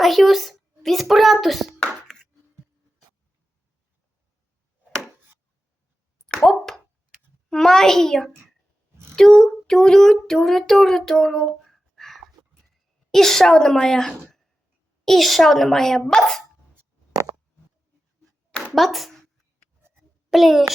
Агіус Віспоратус. Оп. Магія. Ту туру туру туру туру. І ще одна магія. І ще одна магія. Бац! Бац! Блін,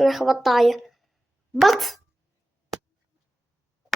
не хватає. Бац!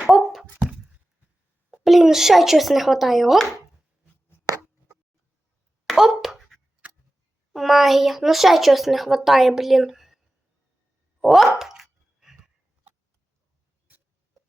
Оп! Блін, ще щось не хватає. Оп! Магія. Ну ще щось не хватає, блін. Оп!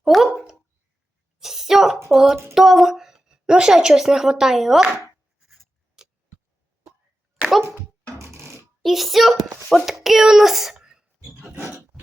Оп! Все, готово. Ну ще щось не хватає. Оп! Оп! І все, от такий у нас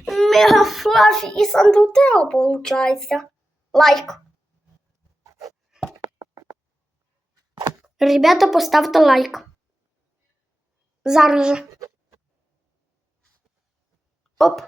мега флафі і сандутео получається. Лайк. Ребята, поставте лайк. Зараз же. Оп.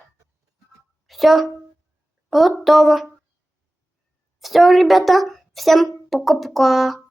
Все. Готово. Все, ребята. Всем пока-пока.